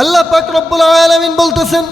আল্লাহ পাক রব্বুল আলামিন বলতেছেন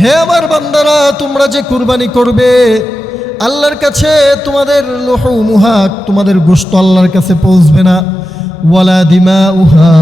হে আমার বান্দারা, তোমরা যে কুরবানি করবে, আল্লাহর কাছে তোমাদের লুহুমুহা তোমাদের গোশত আল্লাহর কাছে পৌঁছবে না। ওয়ালা দিমা উহা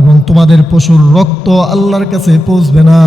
এবং তোমাদের পশুর রক্ত আল্লাহর কাছে পৌঁছবে না।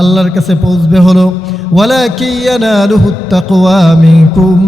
আল্লাহর কাছে পৌঁছবে হলো ওয়ালা কিয়ানালুহুত তাকওয়া মিনকুম।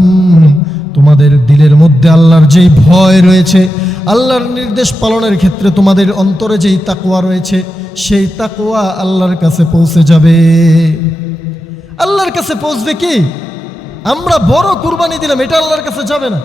তোমাদের দিলের মধ্যে আল্লাহর যেই ভয় রয়েছে, আল্লাহর নির্দেশ পালনের ক্ষেত্রে তোমাদের অন্তরে যেই তাকুয়া রয়েছে, সেই তাকুয়া আল্লাহর কাছে পৌঁছে যাবে। আল্লাহর কাছে পৌঁছবে কি? আমরা বড় কুরবানি দিলাম, এটা আল্লাহর কাছে যাবে না।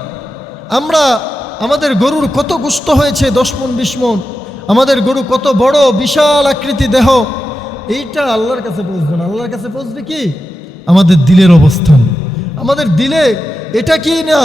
আমরা, আমাদের গরুর কত গুস্ত হয়েছে, দশ মন, বিশ মন, আমাদের গরু কত বড়, বিশাল আকৃতি দেহ, এইটা আল্লাহর কাছে পৌঁছবে না। আল্লাহর কাছে পৌঁছবে কি? আমাদের দিলের অবস্থান। আমাদের দিলে এটা কি না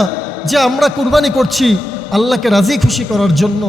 যে আমরা কুরবানি করছি আল্লাহকে রাজি খুশি করার জন্য?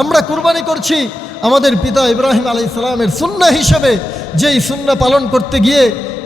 আমরা কুরবানি করছি আমাদের পিতা ইব্রাহিম আলাইসালামের সুন্না হিসাবে, যেই সুন্না পালন করতে গিয়ে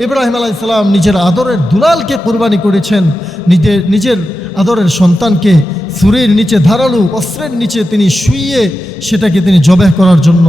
ইব্রাহিম আলাইসালাম নিজের আদরের দুলালকে কুরবানি করেছেন। নিজের নিজের আদরের সন্তানকে সুরের নিচে ধারালু অস্ত্রের নিচে তিনি শুইয়ে সেটাকে তিনি জবেহ করার জন্য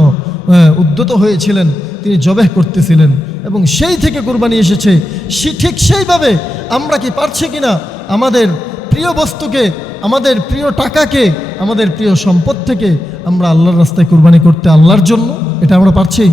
উদ্যত হয়েছিলেন। তিনি জবেহ করতেছিলেন এবং সেই থেকে কুরবানি এসেছে। সে ঠিক সেইভাবে আমরা কি পারছি কিনা? আমাদের প্রিয় বস্তুকে, আমাদের প্রিয় টাকাকে, আমাদের প্রিয় সম্পদ থেকে আমরা আল্লাহর রাস্তায় কুরবানি করতে আল্লাহর জন্য, এটা আমরা পারছি?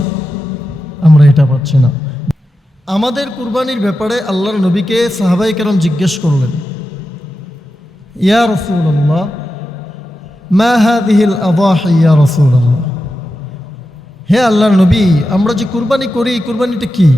আমরা এটা পারছি না। আমাদের কুরবানির ব্যাপারে আল্লাহর নবীকে সাহাবাই কেরম জিজ্ঞেস করলেন, ইয়া রসুল্লাহ মা রসুল্লাহ হে আল্লাহর নবী, আমরা যে কুরবানি করি, কুরবানিটা কি?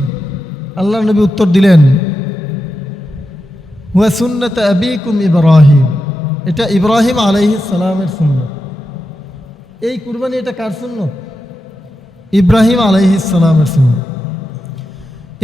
আল্লাহর নবী উত্তর দিলেন হুয়া সুন্নত আবিকুম ইব্রাহিম। এটা ইব্রাহিম আলাইহিস সালামের সুন্নত। এই কুরবানি এটা কার সুন্নত? ইব্রাহিম আলাইহিস সালামের সুন্নত।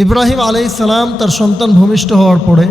ইব্রাহিম আলাইহিস সালাম তার সন্তান ভূমিষ্ঠ হওয়ার পরে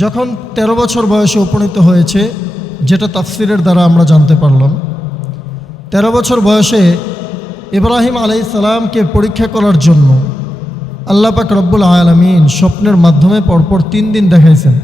যখন ১৩ বছর বয়সে উপনীত হয়েছে, যেটা তাফসিরের দ্বারা আমরা জানতে পারলাম ১৩ বছর বয়সে ইব্রাহিম আলাইহিস সালামকে পরীক্ষা করার জন্য আল্লাহ পাক রব্বুল আলমিন স্বপ্নের মাধ্যমে পরপর তিন দিন দেখাইছেন।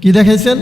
কি দেখাইছেন?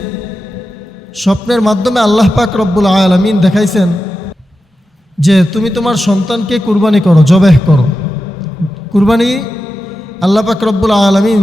স্বপ্নের মাধ্যমে আল্লাহ পাক রব্বুল আলমিন দেখাইছেন যে তুমি তোমার সন্তানকে কুরবানি করো, জবেহ করো। কুরবানি আল্লাহ পাক রব্বুল আলমিন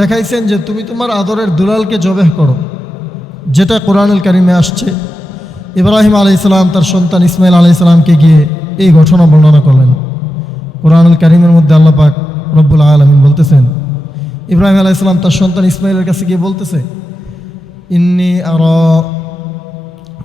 দেখাইছেন যে তুমি তোমার আদরের দুলালকে জবেহ করো, যেটা কোরআনুল কারিমে আসছে। ইব্রাহিম আলি ইসলাম তার সন্তান ইসমাইল আলি ইসলামকে গিয়ে এই ঘটনা বর্ণনা করলেন। কোরআনুল কারিমের মধ্যে আল্লাহ পাক রব্বুল আলমিন বলতেছেন, ইব্রাহিম আলাহ ইসলাম তার সন্তান ইসমাইলের কাছে গিয়ে বলতেছে, ইন্নি আর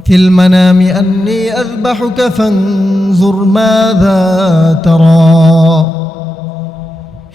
ফিল মানামি আন্নি আযবাহুকা ফানজুর মাযা তারা।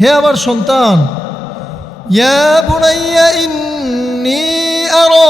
হে আমার সন্তান, ইয়া বুনাইয়া ইন্নি আরা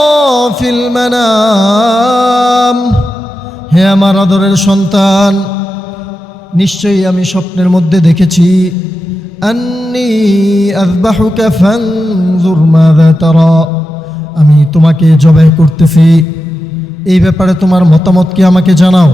ফিল মানাম। হে আমার আদরের সন্তান নিশ্চয়ই আমি স্বপ্নের মধ্যে দেখেছি। আমি তোমাকে জবাই করতেছি। এই ব্যাপারে তোমার মতামত কি আমাকে জানাও?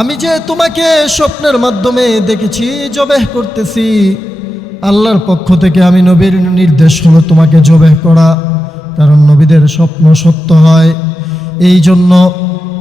আমি যে তোমাকে স্বপ্নের মাধ্যমে দেখেছি জবেহ করতেছি, আল্লাহর পক্ষ থেকে আমি নবীর নির্দেশ হলো তোমাকে জবেহ করা, কারণ নবীদের স্বপ্ন সত্য হয়। এই জন্য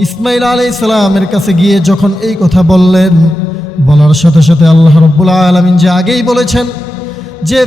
ইসমাইল আলি ইসলামের কাছে গিয়ে যখন এই কথা বললেন বলার সাথে সাথে আল্লাহ রব্বুল আলমিন যে আগেই বলেছেন যে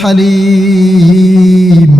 হালিম।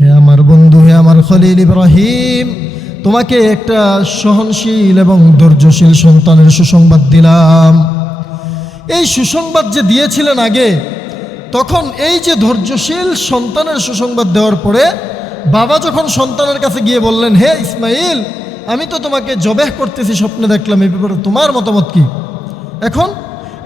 হে আমার বন্ধু, হে আমার খলিল ইব্রাহিম, তোমাকে একটা সহনশীল এবং ধৈর্যশীল সন্তানের সুসংবাদ দিলাম। এই সুসংবাদ যে দিয়েছিলেন আগে, তখন এই যে ধৈর্যশীল সন্তানের সুসংবাদ দেওয়ার পরে বাবা যখন সন্তানের কাছে গিয়ে বললেন, হে ইসমাইল আমি তো তোমাকে জবেহ করতেছি, স্বপ্নে দেখলাম এই ব্যাপারে তোমার মতামত কি? এখন,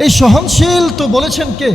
এই সহনশীল তো বলেছেন কে?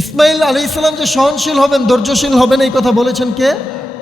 ইসমাইল আলি ইসলাম যে সহনশীল হবেন, ধৈর্যশীল হবেন, এই কথা বলেছেন কে?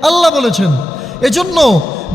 আল্লাহ বলেছেন। এজন্য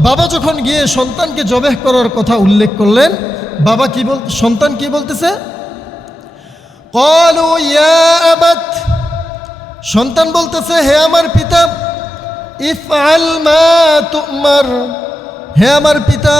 বাবা যখন গিয়ে সন্তানকে জবেহ করার কথা উল্লেখ করলেন, বাবা কি বল, সন্তান কি বলতেছে? সন্তান বলতেছে, হে আমার পিতা, ইফআল মা তুমার। হে আমার পিতা,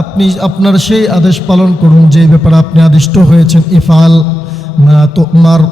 আপনি আপনার সেই আদেশ পালন করুন যে ব্যাপারে আপনি আদিষ্ট হয়েছেন। ইফাল মা তুমার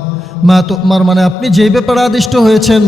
মা তুমার মানে আপনি যেই ব্যাপারে আদিষ্ট হয়েছেন,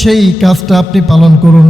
সেই কাজটা আপনি পালন করুন।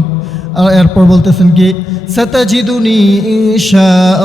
আর এরপর বলতেছেন কি, সাতাজিদুনি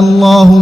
আল্লাহু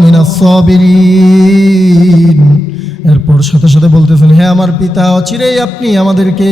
এরপর সাথে সাথে বলতেছেন হ্যাঁ আমার পিতা, অচিরেই আপনি আমাদেরকে,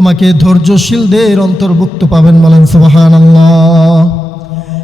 আমাকে ধৈর্যশীলদের অন্তর্ভুক্ত পাবেন বলেন, সুবহানাল্লাহ।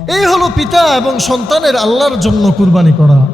এই হলো পিতা এবং সন্তানের আল্লাহর জন্য কুরবানি করা।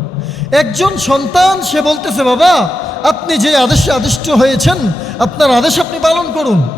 একজন সন্তান, সে বলতেছে, বাবা, আপনি যে আদেশে আদিষ্ট হয়েছেন, আপনার আদেশ আপনি পালন করুন।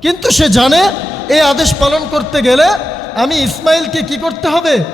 কিন্তু সে জানে, এই আদেশ পালন করতে গেলে আমি ইসমাইলকে কি করতে হবে?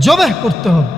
জবেহ করতে হবে।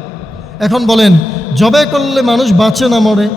এখন বলেন জবে করলে মানুষ বাঁচে না মরে?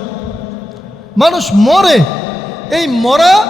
মানুষ মরে। এই মরা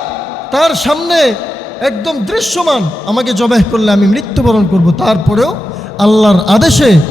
তার সামনে একদম দৃশ্যমান। আমাকে জবেহ করলে আমি মৃত্যুবরণ করব। তারপরেও আল্লাহর আদেশে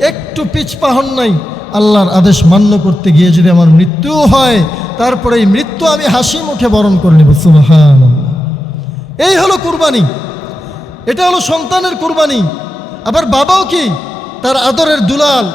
একটু পিছপা হন নাই। আল্লাহর আদেশ মান্য করতে গিয়ে যদি আমার মৃত্যুও হয়, তারপরে এই মৃত্যু আমি হাসি মুখে বরণ করে নেব। সুবাহান এই হলো কুরবানি। এটা হলো সন্তানের কুরবানি। আবার বাবাও কি? তার আদরের দুলাল।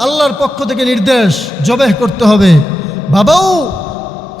আল্লাহর পক্ষ থেকে নির্দেশ জবেহ করতে হবে। বাবাও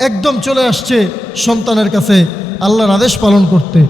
একদম চলে আসছে সন্তানের কাছে। আল্লাহর আদেশ পালন করতে।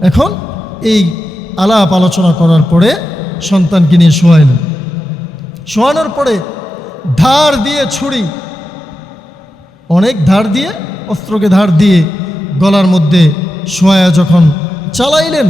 এখন এই আলাপ আলোচনা করার পরে সন্তানকে নিয়ে শোয়াইলেন শোয়ানোর পরে ধার দিয়ে ছুরি। অনেক ধার দিয়ে, অস্ত্রকে ধার দিয়ে গলার মধ্যে শোয়া যখন চালাইলেন,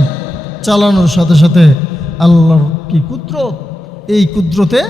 চালানোর সাথে সাথে আল্লাহর কি কুদরত? এই কুদরতে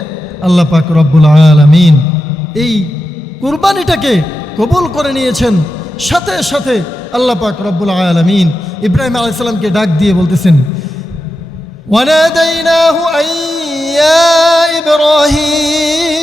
আল্লাহ পাক রব্বুল আলামিন এই কুরবানিটাকে কবুল করে নিয়েছেন। সাথে সাথে আল্লাহ পাক রব্বুল আলামিন ইব্রাহিম আলাইসাল্লামকে ডাক দিয়ে বলতেছেন وناديناه أن يا إبراهيم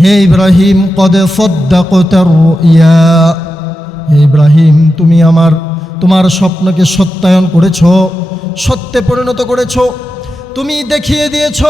হে ইব্রাহিম কদে সদ্দাকতার ইয়া হে ইব্রাহিম তুমি আমার তোমার স্বপ্নকে সত্যায়ন করেছ সত্যে পরিণত করেছ তুমি দেখিয়ে দিয়েছ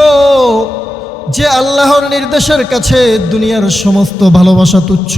যে আল্লাহর নির্দেশের কাছে দুনিয়ার সমস্ত ভালোবাসা তুচ্ছ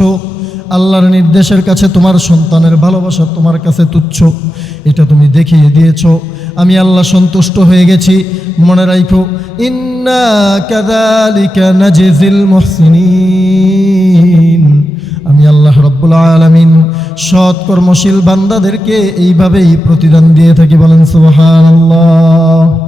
আল্লাহর নির্দেশের কাছে তোমার সন্তানের ভালোবাসা তোমার কাছে তুচ্ছ। এটা তুমি দেখিয়ে দিয়েছ। আমি আল্লাহ সন্তুষ্ট হয়ে গেছি। মনে রাখো ইন্না আমি আল্লাহ রব্বুল আলামিন, সৎ কর্মশীল বান্দাদেরকে এইভাবেই প্রতিদান দিয়ে থাকি বলেন সুবহানাল্লাহ।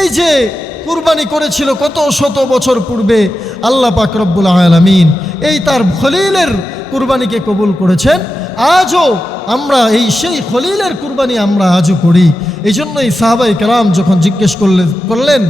এই যে কুরবানি করেছিল কত শত বছর পূর্বে আল্লাহ পাক রব্বুল আলামিন। এই তার খলিলের কুরবানিকে কবুল করেছেন। আজও আমরা এই সেই খলিলের কুরবানি আমরা আজও করি। এই জন্যই সাহাবাই কালাম যখন জিজ্ঞেস করলেন করলেন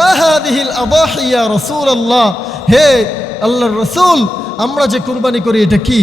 মাহাদিহিল আবাহ ইয়া রসুল আল্লাহ হে আল্লাহর রসুল, আমরা যে কুরবানি করি এটা কি?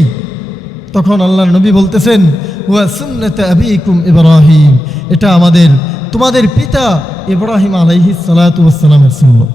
তখন আল্লাহর নবী বলতেছেন, হুয়া সুন্নত আবিকুম ইব্রাহিম। এটা আমাদের তোমাদের পিতা ইব্রাহিম আলাইহি সালাতু ওয়াসসালামের সুন্নত।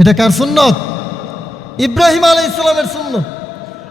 এটা কার সুন্নত? ইব্রাহিম আলাইহিস সালামের সুন্নত।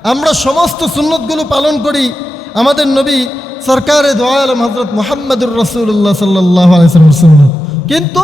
আমরা সমস্ত সুন্নতগুলো পালন করি আমাদের নবী সরকারে দোয়া আলম হজরত মোহাম্মদুর রসুল্লাহ সাল্লাহ আলাইসালামের সুন্নত। কিন্তু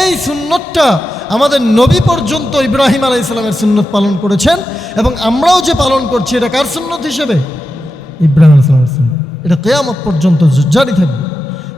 এই সুন্নতটা আমাদের নবী পর্যন্ত ইব্রাহিম আলাই ইসলামের সুন্নত পালন করেছেন এবং আমরাও যে পালন করছি এটা কার সুন্নত হিসেবে? ইব্রাহিম আলাই সুন্নত। এটা কেয়ামত পর্যন্ত জারি থাকবে।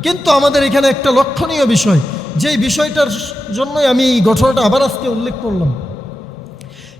কিন্তু আমাদের এখানে একটা লক্ষণীয় বিষয় যেই বিষয়টার জন্যই আমি এই ঘটনাটা আবার আজকে উল্লেখ করলাম।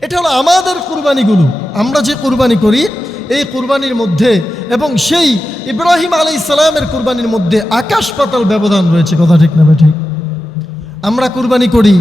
এটা হলো আমাদের কুরবানিগুলো। আমরা যে কুরবানি করি, এই কুরবানির মধ্যে এবং সেই ইব্রাহিম আলাই ইসলামের কুরবানির মধ্যে আকাশ পাতাল ব্যবধান রয়েছে, কথা ঠিক না ঠিক আমরা কুরবানি করি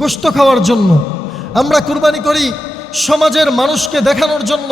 গোস্ত খাওয়ার জন্য। আমরা কুরবানি করি সমাজের মানুষকে দেখানোর জন্য।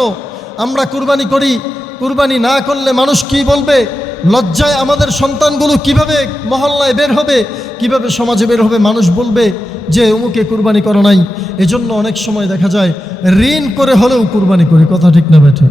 আমরা কুরবানি করি, কুরবানি না করলে মানুষ কি বলবে? লজ্জায় আমাদের সন্তানগুলো কীভাবে মহল্লায় বের হবে? কীভাবে সমাজে বের হবে? মানুষ বলবে যে অমুকে কুরবানি করো নাই। এজন্য অনেক সময় দেখা যায়, ঋণ করে হলেও কুরবানি করি। কথা ঠিক না বেঠে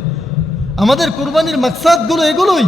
আমাদের কুরবানির মাকসাদগুলো এগুলোই।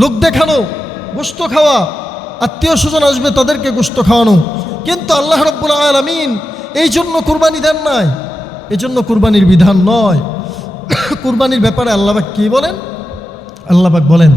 লোক দেখানো গোস্ত খাওয়া, আত্মীয় স্বজন আসবে তাদেরকে গোস্ত খাওয়ানো। কিন্তু আল্লাহ রব্বুল আলমিন এই জন্য কুরবানি দেন নাই। এই জন্য কুরবানির বিধান নয়। কুরবানির ব্যাপারে আল্লাহবাক কি বলেন? আল্লাহবাক বলেন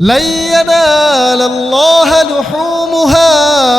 لن ينال الله لحومها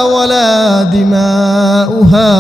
ولا دماؤها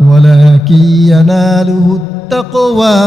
ولكن يناله التقوى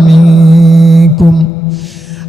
منكم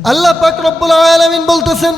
আল্লাহ পাক রব্বুল আলামিন বলতেছেন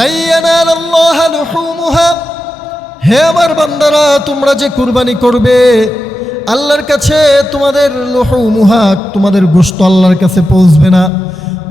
লাইয়ানাল আল্লাহ লুহুমুহা হে আমার বান্দারা তোমরা যে কুরবানি করবে আল্লাহর কাছে তোমাদের লুহুমুহা তোমাদের গোশত আল্লাহর কাছে পৌঁছবে না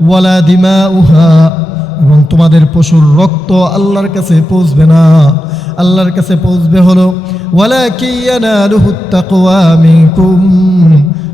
ওয়ালা দিমা উহা এবং তোমাদের পশুর রক্ত আল্লাহর কাছে পৌঁছবে না। আল্লাহর কাছে পৌঁছবে হলো মিনকুম।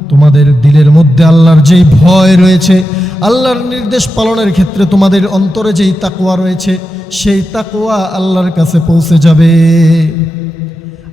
তোমাদের দিলের মধ্যে আল্লাহর যেই ভয় রয়েছে, আল্লাহর নির্দেশ পালনের ক্ষেত্রে তোমাদের অন্তরে যেই তাকওয়া রয়েছে, সেই তাকওয়া আল্লাহর কাছে পৌঁছে যাবে।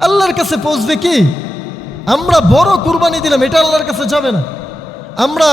আল্লাহর কাছে পৌঁছবে কি? আমরা বড় কুরবানি দিলাম, এটা আল্লাহর কাছে যাবে না। আমরা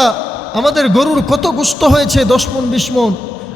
আমাদের গরুর কত গুস্ত হয়েছে দশ মন, বিশ মন?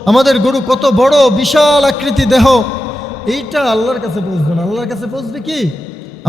আমাদের গরু কত বড়, বিশাল আকৃতি দেহ? এইটা আল্লাহর কাছে পৌঁছবে না। আল্লাহর কাছে পৌঁছবে কি?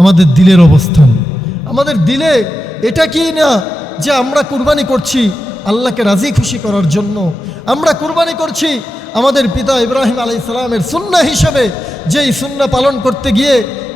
আমাদের দিলের অবস্থান। আমাদের দিলে এটা কি না যে আমরা কুরবানি করছি আল্লাহকে রাজি খুশি করার জন্য? আমরা কুরবানি করছি আমাদের পিতা ইব্রাহিম আলাইসালামের সুন্না হিসাবে, যেই সুন্না পালন করতে গিয়ে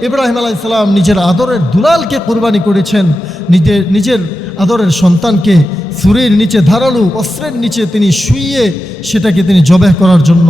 ইব্রাহিম আলাইসালাম নিজের আদরের দুলালকে কুরবানি করেছেন। নিজের নিজের আদরের সন্তানকে সুরের নিচে ধারালু অস্ত্রের নিচে তিনি শুইয়ে সেটাকে তিনি জবেহ করার জন্য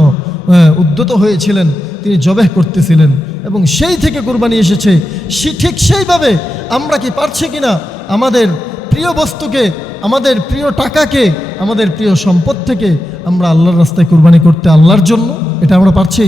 উদ্যত হয়েছিলেন। তিনি জবেহ করতেছিলেন এবং সেই থেকে কুরবানি এসেছে। সে ঠিক সেইভাবে আমরা কি পারছি কিনা? আমাদের প্রিয় বস্তুকে, আমাদের প্রিয় টাকাকে, আমাদের প্রিয় সম্পদ থেকে আমরা আল্লাহর রাস্তায় কোরবানি করতে আল্লাহর জন্য, এটা আমরা পারছি?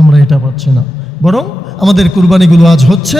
আমরা এটা পাচ্ছি না। বরং আমাদের কুরবানিগুলো আজ হচ্ছে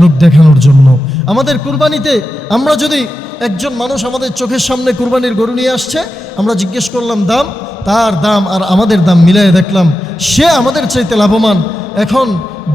লোক দেখানোর জন্য। আমাদের কুরবানিতে আমরা যদি একজন মানুষ আমাদের চোখের সামনে কুরবানির গরু নিয়ে আসছে, আমরা জিজ্ঞেস করলাম দাম, তার দাম আর আমাদের দাম মিলাই দেখলাম, সে আমাদের চাইতে লাভবান। এখন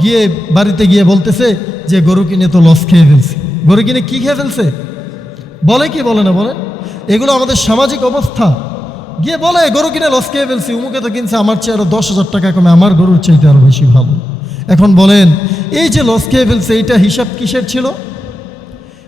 গিয়ে বাড়িতে গিয়ে বলতেছে যে, গরু কিনে তো লস খেয়ে ফেলছে। গরু কিনে কি খেয়ে ফেলছে? বলে কি বলে না বলে? এগুলো আমাদের সামাজিক অবস্থা। গিয়ে বলে, গরু কিনে লস খেয়ে ফেলছি, উমুকে তো কিনছে, আমার চেয়ে আরও দশ হাজার টাকা কমে, আমার গরুর চাইতে আরও বেশি ভালো। এখন বলেন এই যে লস খেয়ে ফেলছে এইটা হিসাব কিসের ছিল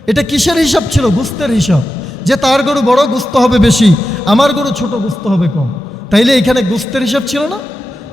এটা কিসের হিসাব ছিল গুস্তের হিসাব যে তার গরু বড় গুস্ত হবে বেশি আমার গরু ছোট গুস্ত হবে কম তাইলে এখানে গুস্তের হিসাব ছিল না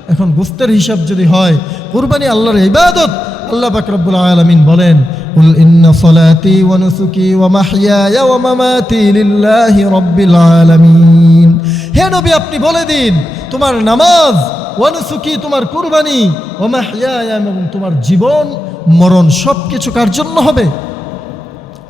এখন গুস্তের হিসাব যদি হয় কুরবানি আল্লাহর ইবাদত আল্লাহ বাকরবুল আলমিন বলেন قل إن صلاتي ونسكي ومحياي ومماتي لله رب العالمين হে নবী আপনি বলে দিন তোমার নামাজ ওয়ানুসুকি, তোমার কুরবানি ওমাহিয়ায় এবং তোমার জীবন, মরণ সব কিছু কার জন্য হবে?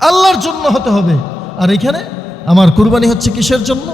আল্লাহর জন্য হতে হবে। আর এখানে আমার কুরবানি হচ্ছে কিসের জন্য?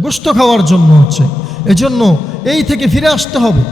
গোস্ত খাওয়ার জন্য হচ্ছে। এজন্য এই থেকে ফিরে আসতে হবে।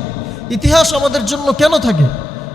ইতিহাস আমাদের জন্য কেন থাকে?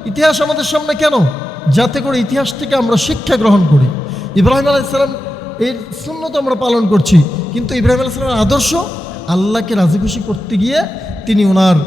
ইতিহাস আমাদের সামনে কেন? যাতে করে ইতিহাস থেকে আমরা শিক্ষা গ্রহণ করি। ইব্রাহিম আলাইসালাম এর শূন্যত আমরা পালন করছি। কিন্তু ইব্রাহিম আলাইসালামের আদর্শ, আল্লাহকে রাজি খুশি করতে গিয়ে তিনি ওনার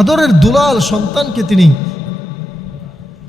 আদরের দুলাল সন্তানকে তিনি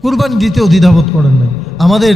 কুরবানি দিতেও দ্বিধাবোধ করেন নাই। আমাদের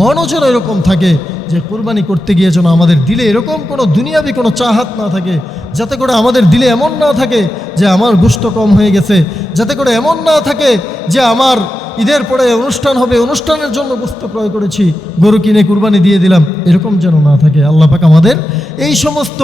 মনও যেন এরকম থাকে যে কুরবানি করতে গিয়ে যেন আমাদের দিলে এরকম কোনো দুনিয়াবি কোনো চাহাত না থাকে, যাতে করে আমাদের দিলে এমন না থাকে যে আমার গুষ্ট কম হয়ে গেছে, যাতে করে এমন না থাকে যে আমার ঈদের পরে অনুষ্ঠান হবে, অনুষ্ঠানের জন্য গুস্ত ক্রয় করেছি। গরু কিনে কুরবানি দিয়ে দিলাম। এরকম যেন না থাকে, আল্লাহ পাক আমাদের এই সমস্ত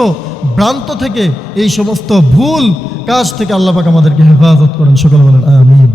ভ্রান্ত থেকে, এই সমস্ত ভুল কাজ থেকে আল্লাহ পাক আমাদেরকে হেফাজত করেন। সকল বলেন, আমিন।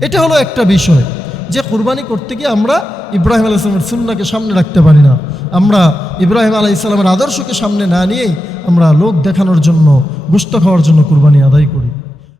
এটা হলো একটা বিষয় যে কুরবানি করতে গিয়ে আমরা ইব্রাহিম আলাহ ইসলামের সুন্নাকে সামনে রাখতে পারি না। আমরা ইব্রাহিম আলাহ ইসলামের আদর্শকে সামনে না নিয়েই আমরা লোক দেখানোর জন্য গুস্ত খাওয়ার জন্য কুরবানি আদায় করি।